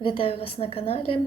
Вітаю вас на каналі.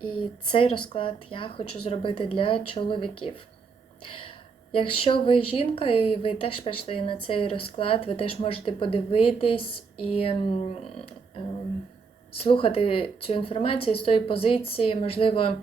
І цей розклад я хочу зробити для чоловіків. Якщо ви жінка і ви теж прийшли на цей розклад, ви теж можете подивитись і ем, слухати цю інформацію з тої позиції, можливо,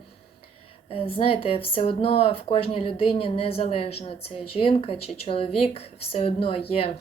е, знаєте, все одно в кожній людині незалежно це жінка чи чоловік, все одно є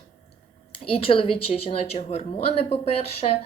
і чоловічі, і жіночі гормони, по-перше.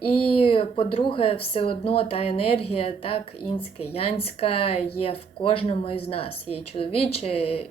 І, по-друге, все одно та енергія, так, інська, янська, є в кожному із нас. Є і чоловіча,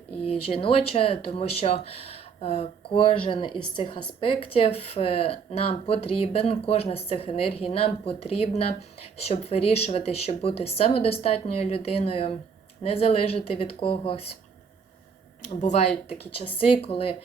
і жіноча, тому що е, кожен із цих аспектів е, нам потрібен, кожна з цих енергій нам потрібна, щоб вирішувати, щоб бути самодостатньою людиною, не залежати від когось. Бувають такі часи, коли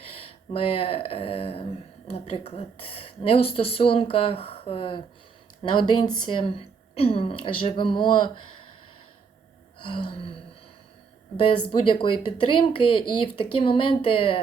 ми. Е, наприклад, не у стосунках, е, наодинці живемо ем, без будь-якої підтримки, і в такі моменти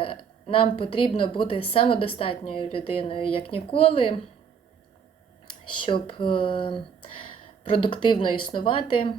нам потрібно бути самодостатньою людиною, як ніколи, щоб е, продуктивно існувати.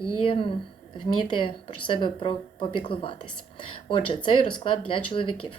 І вміти про себе попіклуватись. Отже, цей розклад для чоловіків.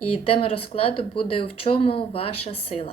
І тема розкладу буде в чому ваша сила.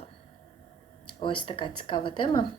Ось така цікава тема.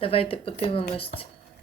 Давайте подивимось,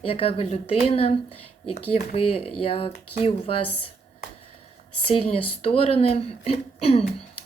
яка ви людина, які ви, які у вас сильні сторони,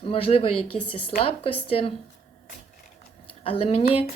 можливо, якісь і слабкості. Але мені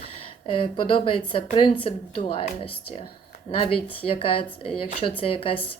е, подобається принцип дуальності навіть яка, якщо це якась,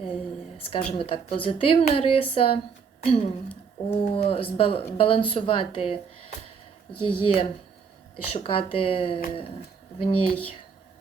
е, скажімо так, позитивна риса, збалансувати її, шукати в ній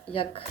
як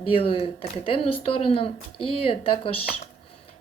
білу, так і темну сторону, і також,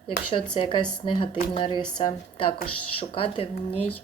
якщо це якась негативна риса, також шукати в ній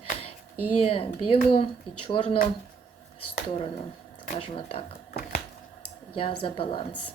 і білу, і чорну сторону, скажімо так. Я за баланс.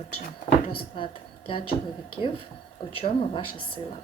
Отже, розклад для чоловіків. У чому ваша сила?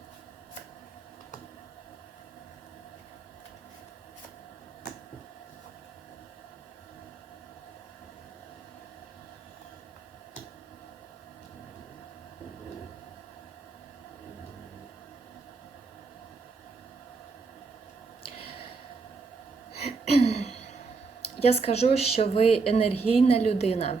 Я скажу, що ви енергійна людина.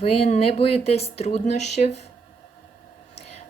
Ви не боїтесь труднощів.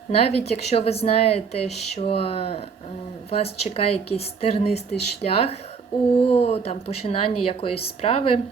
Навіть якщо ви знаєте, що е, вас чекає якийсь тернистий шлях у там, починанні якоїсь справи,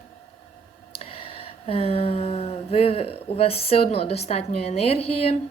е, ви, у вас все одно достатньо енергії,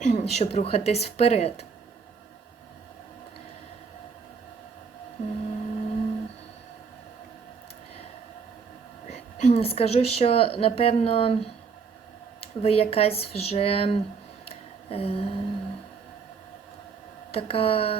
щоб рухатись вперед. Скажу, що, напевно, ви якась вже е, така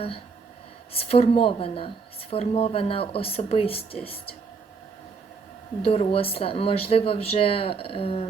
сформована, сформована особистість, доросла, можливо, вже е,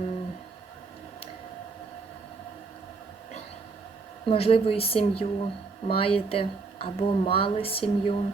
можливо, і сім'ю маєте або мали сім'ю.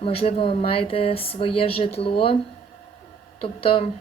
Можливо, маєте своє житло. Тобто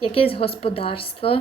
якесь господарство,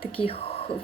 такі,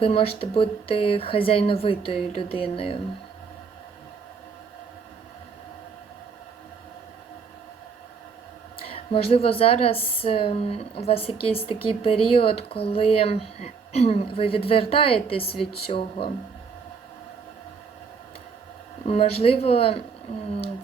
ви можете бути хазяйновитою людиною. Можливо, зараз ем, у вас якийсь такий період, коли ви відвертаєтесь від цього. Можливо,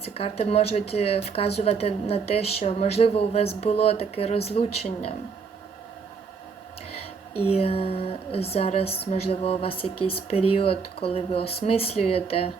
ці карти можуть е, вказувати на те, що, можливо, у вас було таке розлучення. І е, зараз, можливо, у вас якийсь період, коли ви осмислюєте,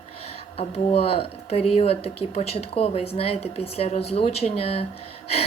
або період такий початковий, знаєте, після розлучення,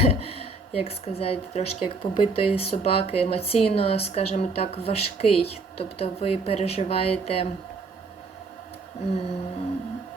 як сказати, трошки як побитої собаки, емоційно, скажімо так, важкий. Тобто ви переживаєте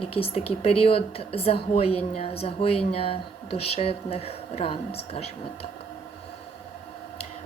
якийсь такий період загоєння, загоєння душевних ран, скажімо так.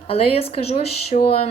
Але я скажу, що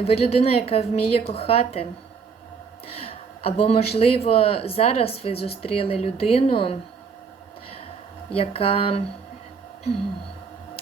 ви людина, яка вміє кохати. Або, можливо, зараз ви зустріли людину, яка,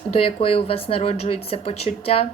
до якої у вас народжується почуття.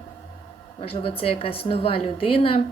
Можливо, це якась нова людина.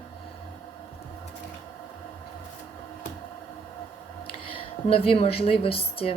Нові можливості.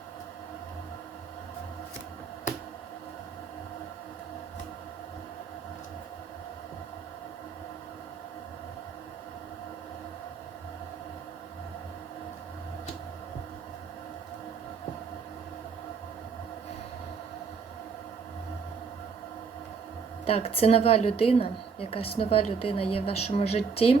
Так, це нова людина, якась нова людина є в вашому житті,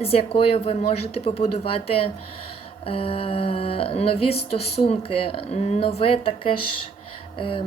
з якою ви можете побудувати е, нові стосунки, нове таке ж е,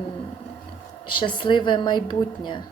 щасливе майбутнє.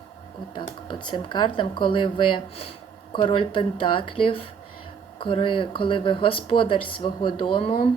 Отак, по цим картам, коли ви король Пентаклів, коли, коли ви господар свого дому.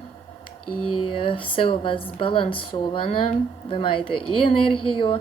І все у вас збалансоване, ви маєте і енергію,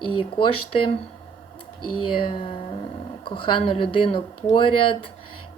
і кошти, і е, кохану людину поряд,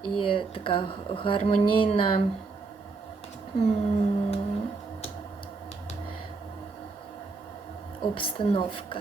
і така гармонійна обстановка.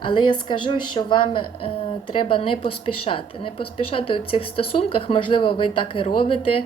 Але я скажу, що вам е, треба не поспішати. Не поспішати у цих стосунках, можливо, ви так і робите,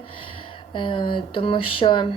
е, тому що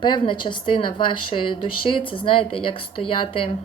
певна частина вашої душі це, знаєте, як стояти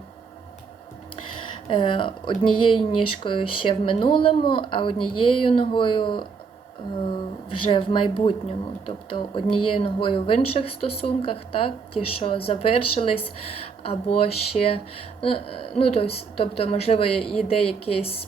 однією ніжкою ще в минулому, а однією ногою е, вже в майбутньому. Тобто однією ногою в інших стосунках, так, ті, що завершились, або ще, ну, ну тобто, можливо, йде якесь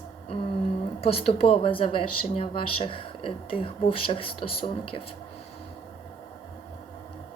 поступове завершення ваших е, тих бувших стосунків.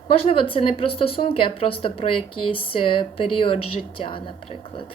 Можливо, це не про стосунки, а просто про якийсь е, період життя, наприклад.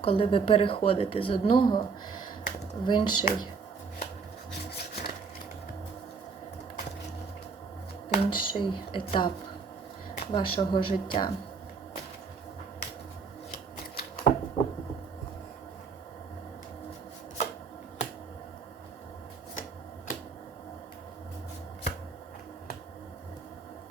Коли ви переходите з одного в інший, в інший етап вашого життя.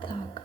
Так.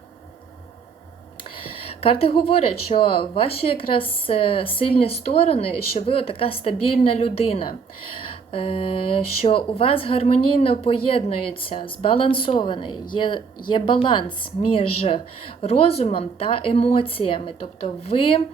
Карти говорять, що ваші якраз е, сильні сторони, що ви така стабільна людина, е, що у вас гармонійно поєднується, збалансований, є, є баланс між розумом та емоціями. Тобто ви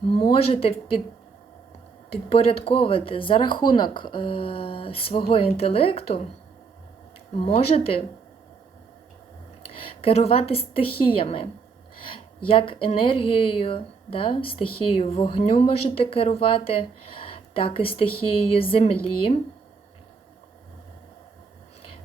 можете під, підпорядковувати за рахунок е, свого інтелекту, можете керувати стихіями як енергією, да, стихією вогню можете керувати, так і стихією землі.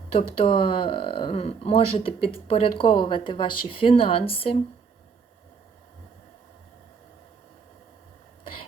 Тобто ем, можете підпорядковувати ваші фінанси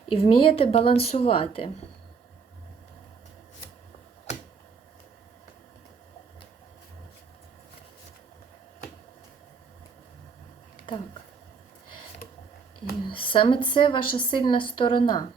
і вмієте балансувати. Так. І саме це ваша сильна сторона.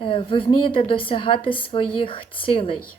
Е, Ви вмієте досягати своїх цілей.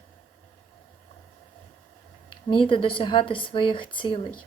Вмієте досягати своїх цілей.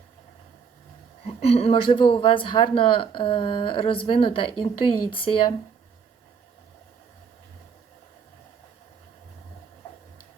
Можливо, у вас гарно е, розвинута інтуїція.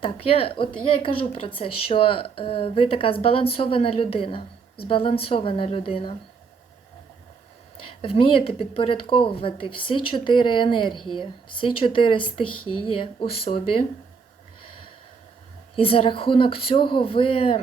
Так, я от я і кажу про це, що е, ви така збалансована людина. Збалансована людина. Вмієте підпорядковувати всі чотири енергії, всі чотири стихії у собі. І за рахунок цього ви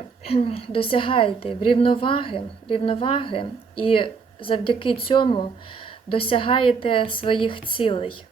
досягаєте рівноваги, рівноваги і завдяки цьому досягаєте своїх цілей.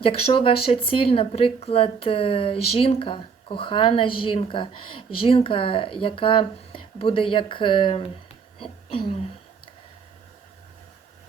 Якщо ваша ціль, наприклад, е, жінка, кохана жінка, жінка, яка буде як е,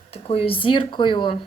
такою зіркою,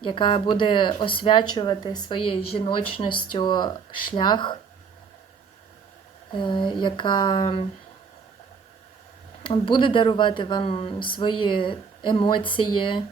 яка буде освячувати своєю жіночністю шлях, е, яка буде дарувати вам свої емоції,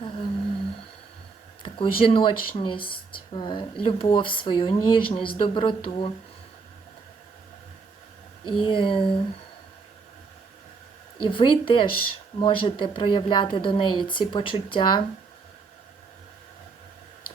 ем, таку жіночність, е, любов свою, ніжність, доброту. І, і ви теж можете проявляти до неї ці почуття,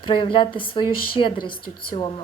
проявляти свою щедрість у цьому.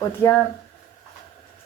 От я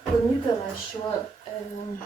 помітила, що ем,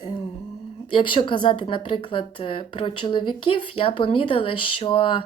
ем, якщо казати, наприклад, е, про чоловіків, я помітила, що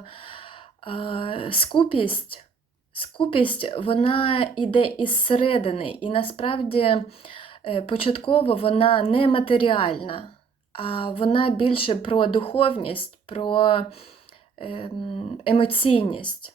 е, скупість, скупість вона йде із середини, і насправді е, початково вона не матеріальна, а вона більше про духовність, про ем, емоційність.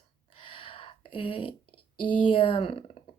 І е,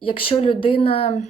якщо людина.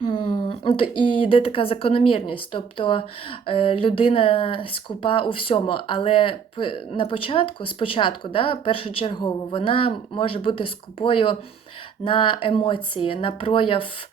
Ну, І йде така закономірність, тобто е, людина скупа у всьому, але на початку, спочатку, да, першочергово, вона може бути скупою на емоції, на прояв,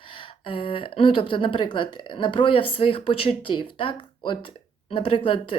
е, ну, тобто, наприклад, на прояв своїх почуттів. Так? От, наприклад,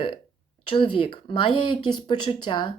чоловік має якісь почуття,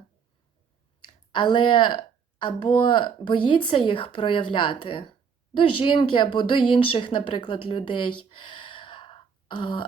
але або боїться їх проявляти до жінки, або до інших, наприклад, людей,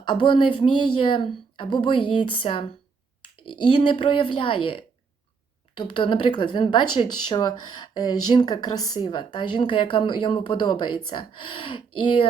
або не вміє, або боїться і не проявляє. Тобто, наприклад, він бачить, що е, жінка красива, та жінка, яка йому подобається. І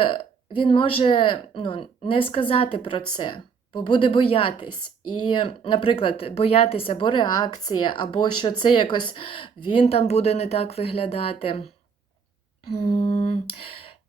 він може ну, не сказати про це, бо буде боятись. І, наприклад, боятися або реакції, або що це якось він там буде не так виглядати.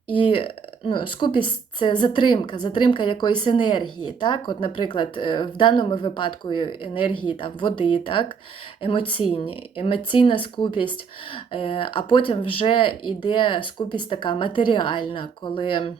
І ну, скупість це затримка, затримка якоїсь енергії. Так? От, наприклад, е, в даному випадку енергії там, води, так? емоційні, емоційна скупість, Е, а потім вже йде скупість така матеріальна, коли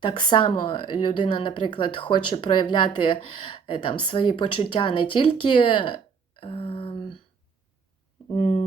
так само людина, наприклад, хоче проявляти е, там, свої почуття не тільки.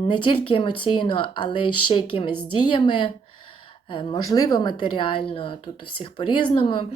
Не тільки емоційно, але ще якимись діями, е, можливо, матеріально, тут у всіх по-різному.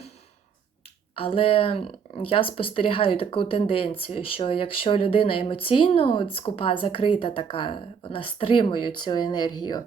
Але я спостерігаю таку тенденцію, що якщо людина емоційно скупа, закрита така, вона стримує цю енергію,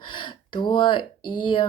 то і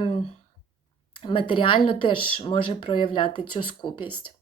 матеріально теж може проявляти цю скупість.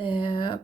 Е,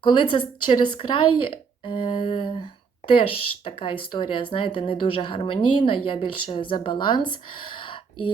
Коли це через край, е, теж така історія, знаєте, не дуже гармонійна, я більше за баланс. І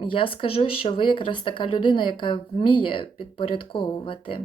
я скажу, що ви якраз така людина, яка вміє підпорядковувати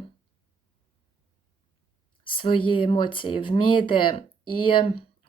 свої емоції, вмієте і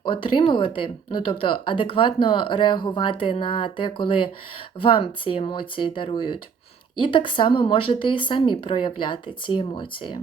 отримувати, ну тобто адекватно реагувати на те, коли вам ці емоції дарують. І так само можете і самі проявляти ці емоції.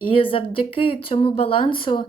І завдяки цьому балансу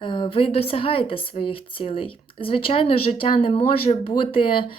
е, ви досягаєте своїх цілей. Звичайно, життя не може бути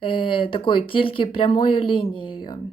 е, такою тільки прямою лінією.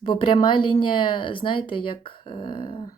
Бо пряма лінія, знаєте, як е,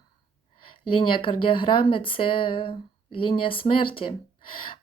лінія кардіограми це лінія смерті.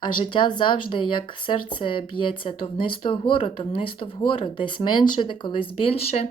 А життя завжди, як серце б'ється то вниз, то вгору, то вниз, то вгору, десь менше, де колись більше.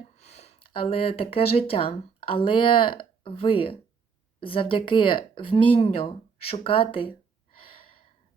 Але таке життя. Але ви завдяки вмінню шукати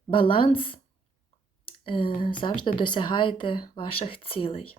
баланс е, завжди досягаєте ваших цілей.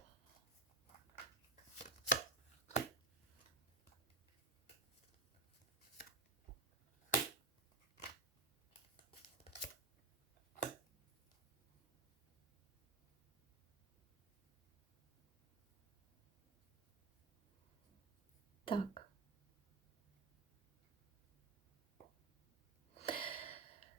Так.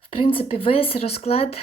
В принципі, весь розклад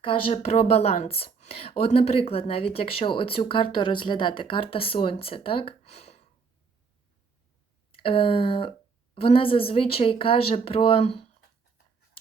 каже про баланс. От, наприклад, навіть якщо оцю карту розглядати, карта Сонця, так? Е, вона зазвичай каже про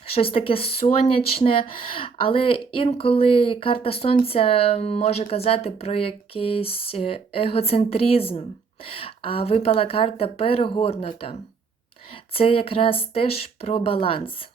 щось таке сонячне, але інколи карта Сонця може казати про якийсь е, егоцентризм, а випала карта перегорнута. Це якраз теж про баланс.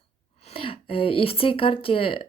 Е, І в цій карті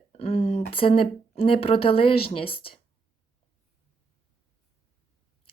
це не, не протилежність.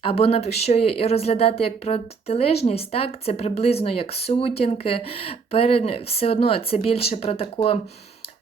Або на- що розглядати як протилежність, так, це приблизно як сутінки, перед, все одно це більше про таку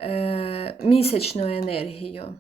е, місячну енергію,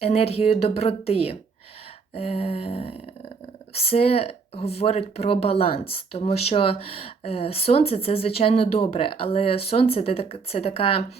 енергію доброти. Е, все говорить про баланс, тому що е, сонце це, звичайно, добре, але сонце це, так- це така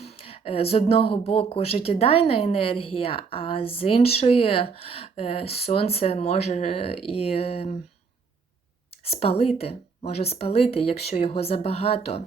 е, з одного боку життєдайна енергія, а з іншої е, сонце може і е, спалити, може спалити, якщо його забагато.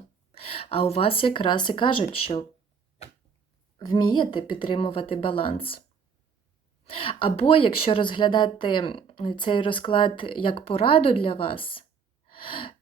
А у вас якраз і кажуть, що вмієте підтримувати баланс. Або якщо розглядати цей розклад як пораду для вас,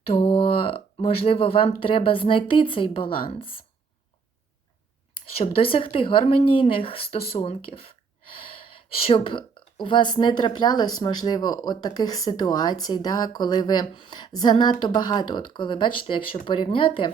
то, можливо, вам треба знайти цей баланс, щоб досягти гармонійних стосунків, щоб у вас не траплялось, можливо, от таких ситуацій, да, коли ви занадто багато, от коли бачите, якщо порівняти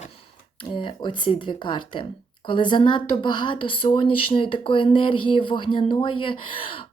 е, оці дві карти, коли занадто багато сонячної такої енергії вогняної,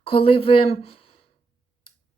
коли ви,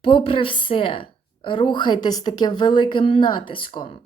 попри все, рухаєтесь таким великим натиском,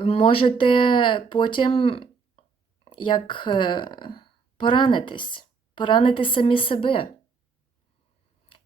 можете потім як е, поранитись, поранити самі себе.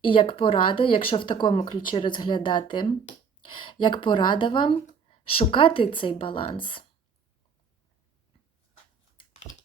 І як порада, якщо в такому ключі розглядати, як порада вам шукати цей баланс.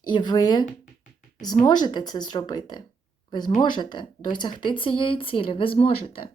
І ви зможете це зробити. Ви зможете досягти цієї цілі, ви зможете.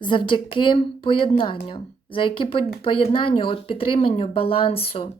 Завдяки поєднанню, завдяки по- поєднанню, от підтриманню балансу,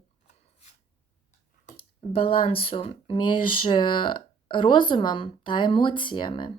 балансу між е, розумом та емоціями.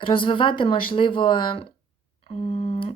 Розвивати, можливо,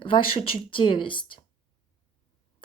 вашу чуттєвість.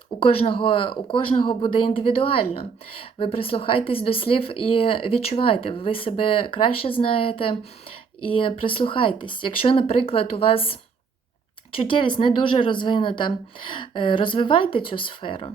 У кожного, у кожного буде індивідуально. Ви прислухайтесь до слів і відчувайте, ви себе краще знаєте і прислухайтесь. Якщо, наприклад, у вас чуттєвість не дуже розвинута, е, розвивайте цю сферу.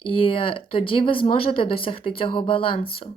І тоді ви зможете досягти цього балансу.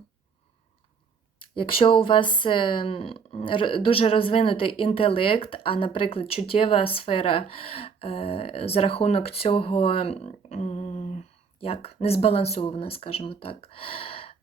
Якщо у вас е, дуже розвинутий інтелект, а, наприклад, чуттєва сфера е, за рахунок цього як незбалансована, скажімо так.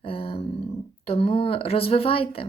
Ем, Тому розвивайте.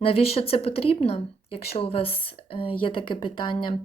Навіщо це потрібно, якщо у вас е, є таке питання,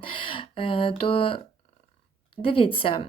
то дивіться,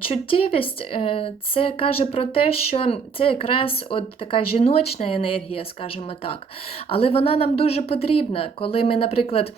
чуттєвість е, це каже про те, що це якраз от така жіночна енергія, скажімо так. Але вона нам дуже потрібна, коли ми, наприклад,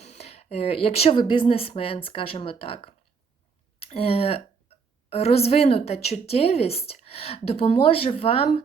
е, якщо ви бізнесмен, скажімо так, е, розвинута чуттєвість допоможе вам.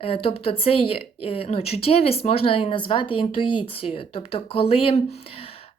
Е, Тобто цей, е, ну, чуттєвість можна і назвати інтуїцією. Тобто, коли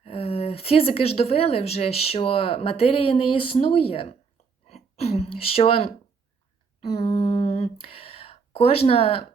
е, фізики ж довели вже, що матерії не існує, що кожна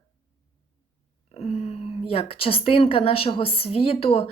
як, частинка нашого світу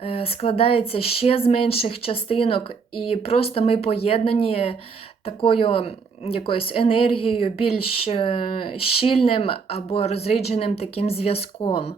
е, складається ще з менших частинок, і просто ми поєднані такою якоюсь енергією, більш е, щільним або розрідженим таким зв'язком.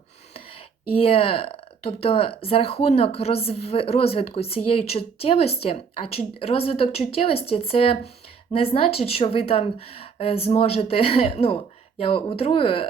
І е, тобто за рахунок розв- розвитку цієї чуттєвості, а розвиток чуттєвості це не значить, що ви там е, зможете, ну, я утрую,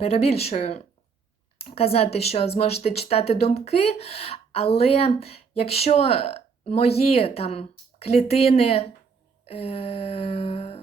перебільшую, казати, що зможете читати думки, але якщо мої там клітини е,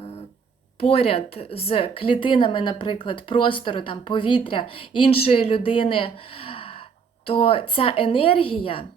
поряд з клітинами, наприклад, простору, там, повітря іншої людини, то ця енергія,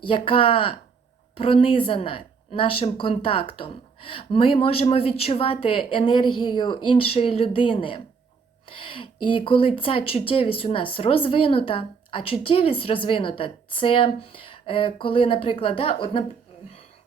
яка пронизана нашим контактом, ми можемо відчувати енергію іншої людини. І коли ця чуттєвість у нас розвинута, А чуттєвість розвинута це е, коли, наприклад, да, от,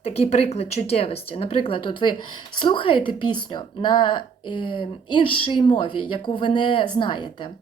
такий приклад чуттєвості. Наприклад, от ви слухаєте пісню на е, іншій мові, яку ви не знаєте,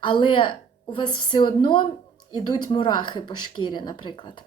але у вас все одно йдуть мурахи по шкірі, наприклад.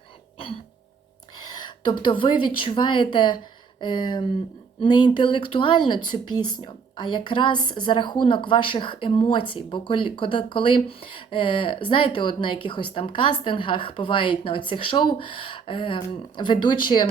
Тобто ви відчуваєте ем, не інтелектуально цю пісню, а якраз за рахунок ваших емоцій. Бо коли, коли, е, знаєте, от на якихось там кастингах бувають на оцих шоу, е, ведучі,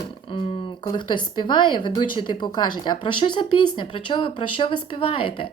коли хтось співає, ведучі типу кажуть, а про що ця пісня? Про що, про що ви співаєте?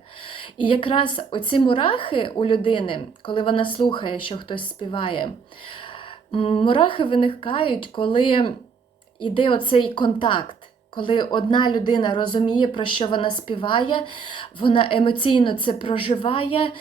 І якраз оці мурахи у людини, коли вона слухає, що хтось співає, мурахи виникають, коли йде оцей контакт. Коли одна людина розуміє, про що вона співає, вона емоційно це проживає,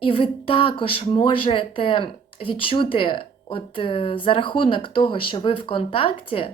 і ви також можете відчути, от е, за рахунок того, що ви в контакті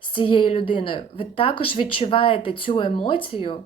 з цією людиною, ви також відчуваєте цю емоцію,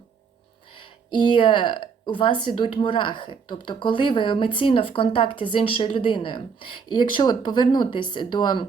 і е, у вас ідуть мурахи. Тобто, коли ви емоційно в контакті з іншою людиною. І якщо от повернутися до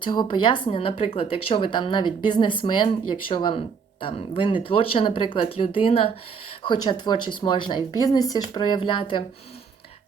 цього пояснення, наприклад, якщо ви там навіть бізнесмен, якщо вам там ви не творча, наприклад, людина, хоча творчість можна і в бізнесі ж проявляти,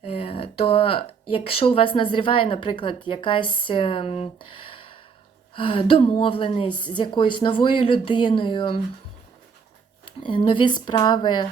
е, то якщо у вас назріває, наприклад, якась ем, е, домовленість з якоюсь новою людиною, е, нові справи,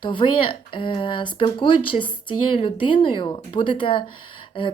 то ви, е, спілкуючись з цією людиною, будете е,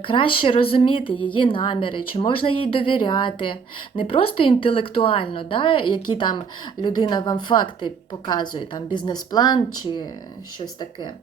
краще розуміти її наміри, чи можна їй довіряти. Не просто інтелектуально, да, які там людина вам факти показує, там бізнес-план чи щось таке.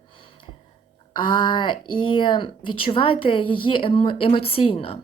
А і відчувати її емоційно,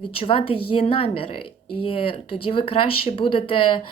відчувати її наміри. І тоді ви краще будете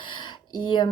і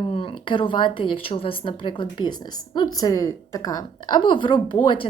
керувати, якщо у вас, наприклад, бізнес. Ну, це така. Або в роботі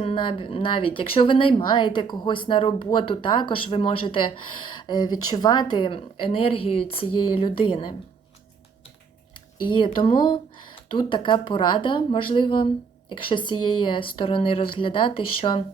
навіть, якщо ви наймаєте когось на роботу, також ви можете е, відчувати енергію цієї людини. І тому тут така порада, можливо, якщо з цієї сторони розглядати, що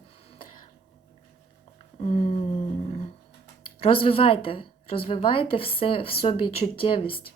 розвивайте, розвивайте все в собі чуттєвість.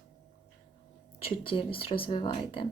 Чуттєвість розвивайте.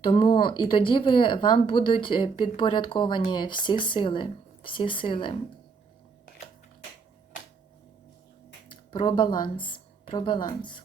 Тому і тоді ви, вам будуть е, підпорядковані всі сили, всі сили. Про баланс, про баланс.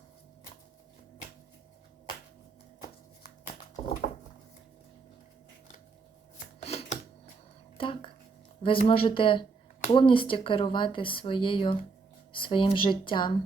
Так, ви зможете повністю керувати своєю, своїм життям.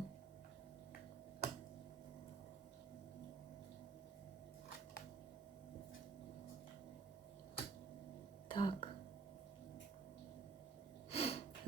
Так.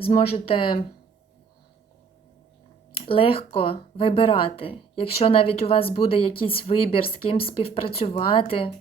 Зможете легко вибирати, якщо навіть у вас буде якийсь вибір, з ким співпрацювати,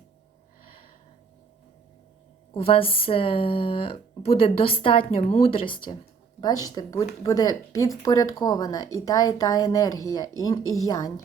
у вас е, буде достатньо мудрості. Бачите, буде підпорядкована і та, і та енергія, інь і янь.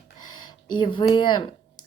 І ви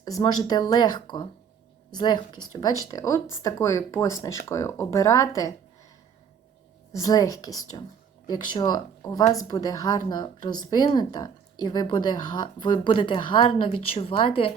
зможете легко, з легкістю, бачите, от з такою посмішкою обирати з легкістю. Якщо у вас буде гарно розвинута, і ви, буде, ви будете гарно відчувати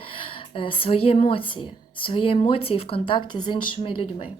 е, свої емоції, свої емоції в контакті з іншими людьми.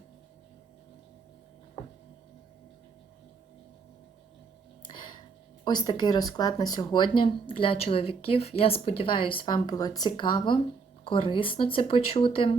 Ось такий розклад на сьогодні для чоловіків. Я сподіваюся, вам було цікаво, корисно це почути.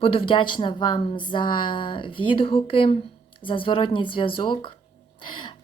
Буду вдячна вам за відгуки, за зворотній зв'язок.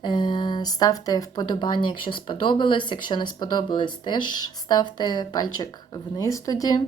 Е, Ставте вподобання, якщо сподобалось. Якщо не сподобалось, теж ставте пальчик вниз тоді.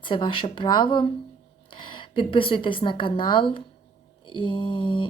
Це ваше право. Підписуйтесь на канал. І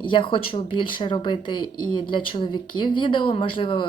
я хочу більше робити і для чоловіків відео. Можливо,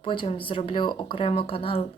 потім зроблю окремо канал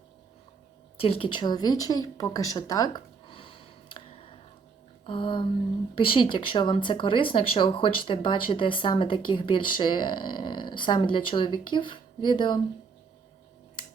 тільки чоловічий, поки що так. Ем, Пишіть, якщо вам це корисно, якщо ви хочете бачити саме таких більше, саме для чоловіків відео.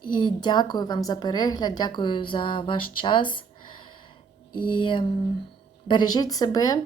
І дякую вам за перегляд, дякую за ваш час. І ем, бережіть себе.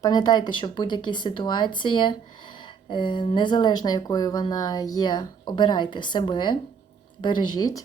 Пам'ятайте, що в будь-якій ситуації Е, Незалежно якою вона є, обирайте себе, бережіть,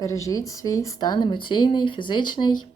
бережіть свій стан емоційний, фізичний.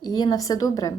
І на все добре.